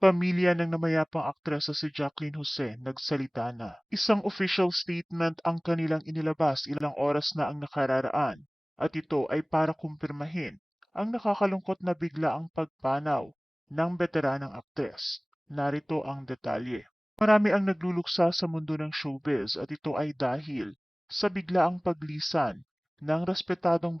Pamilya ng namayapang aktres na si Jacqueline Jose nagsalita na. Isang official statement ang kanilang inilabas ilang oras na ang nakararaan at ito ay para kumpirmahin ang nakakalungkot na bigla ang pagpanaw ng veteranang aktres. Narito ang detalye. Marami ang nagluluksa sa mundo ng showbiz at ito ay dahil sa biglaang paglisan ng respetadong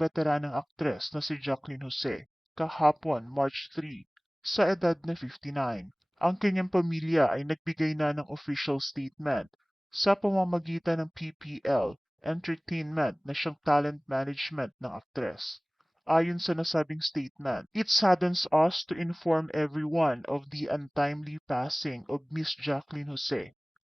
veteranang aktres na si Jacqueline Jose kahapon March 3 sa edad na 59. Ang kanyang pamilya ay nagbigay na ng official statement sa pamamagitan ng PPL Entertainment na siyang talent management ng aktres. Ayon sa nasabing statement, it saddens us to inform everyone of the untimely passing of Miss Jacqueline Jose.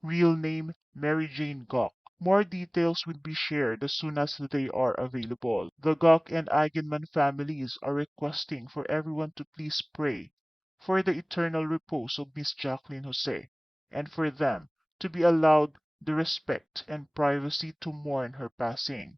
Real name Mary Jane Gok. More details will be shared as soon as they are available. The Gok and Eigenman families are requesting for everyone to please pray for the eternal repose of Miss Jacqueline Jose and for them to be allowed the respect and privacy to mourn her passing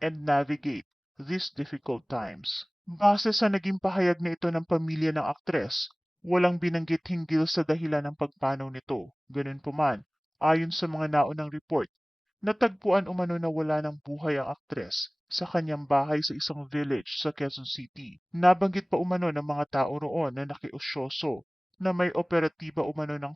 and navigate these difficult times. Base sa naging pahayag na ito ng pamilya ng aktres, walang binanggit hinggil sa dahilan ng pagpanaw nito. Ganun po man, ayon sa mga naunang report, natagpuan umano na wala ng buhay ang aktres sa kanyang bahay sa isang village sa Quezon City. Nabanggit pa umano ng mga tao roon na nakiusyoso na may operatiba umano ng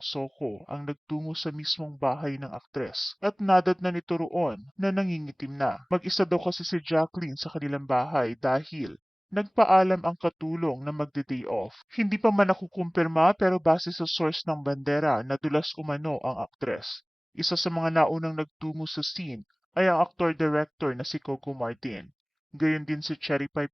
Soko ang nagtungo sa mismong bahay ng aktres at nadat na nito roon na nangingitim na. Mag-isa daw kasi si Jacqueline sa kanilang bahay dahil nagpaalam ang katulong na magde-day off. Hindi pa man nakukumpirma pero base sa source ng bandera na dulas umano ang aktres. Isa sa mga naunang nagtungo sa scene ay ang aktor-director na si Coco Martin. Gayon din si Cherry Pie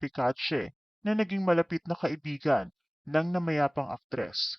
Picache na naging malapit na kaibigan ng namayapang aktres.